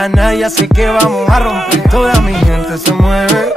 a nadie, así que vamos a romper. Toda mi gente se mueve.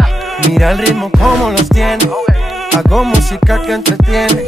Mira el ritmo como los tiene. Hago música que entretiene.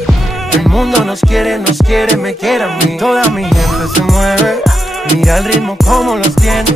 El mundo nos quiere, nos quiere, me quiere a mí. Toda mi gente se mueve. Mira el ritmo como los tiene.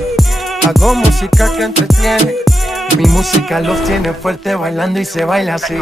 Hago música que entretiene. Mi música los tiene fuerte bailando y se baila así.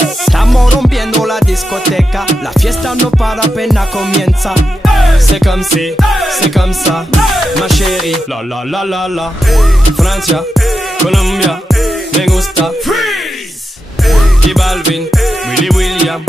Estamos rompiendo la discoteca, la fiesta no para apenas comienza. C'est comme si, c'est comme ça, ma chérie. La la la la la. Francia, Colombia, me gusta. Freeze. Y Balvin, Willy William,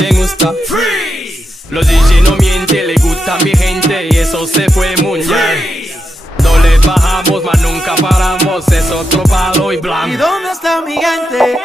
me gusta. Freeze. Los DJ no mienten, le gusta mi gente y eso se fue muy bien. No le bajamos, mas nunca paramos, es otro palo y ¿Y blanco. dónde está mi gente?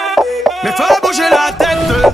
Me fait bouger la tête.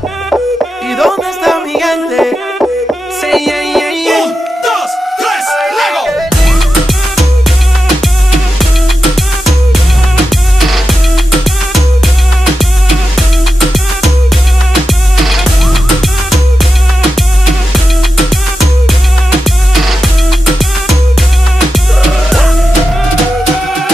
¿Y dónde está mi gente?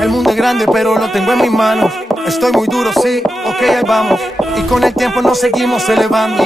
El mundo es grande, pero lo tengo en mis manos. Estoy muy duro, sí, ok, ahí vamos. Y con el tiempo nos seguimos elevando.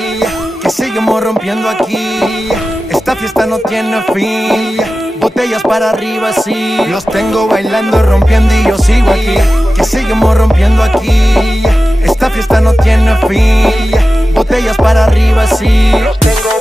Que seguimos rompiendo aquí. Esta fiesta no tiene fin. Botellas para arriba, sí. Los tengo bailando, rompiendo y yo sigo aquí. Que seguimos rompiendo aquí. Esta fiesta no tiene fin. Botellas para arriba, sí. Los tengo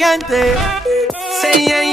yeah, yeah, yeah.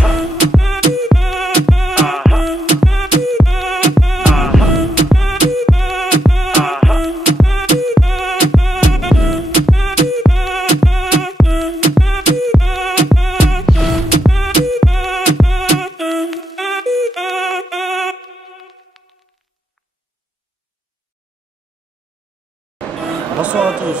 Bonsoir à tous.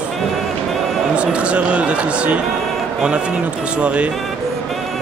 Nous sommes très heureux d'être ici. On a fini notre soirée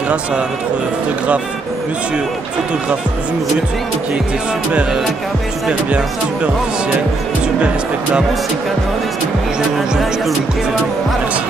grâce à notre photographe, monsieur photographe Zumrut, qui a été super, euh, super bien, super officiel, super respectable. Je, je- je peux le confirmer. Merci.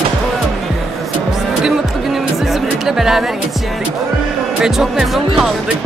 Bugün mutlu günümüzü Zümrüt'le beraber geçirdik. Ve çok memnun kaldık.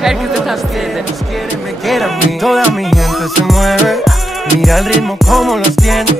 Herkese tavsiye ederim. Toda mi gente se mueve? Mira el ritmo como los tiene.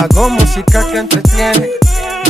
Hago música que entretiene.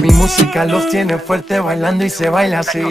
Mi música los tiene fuerte bailando y se baila así.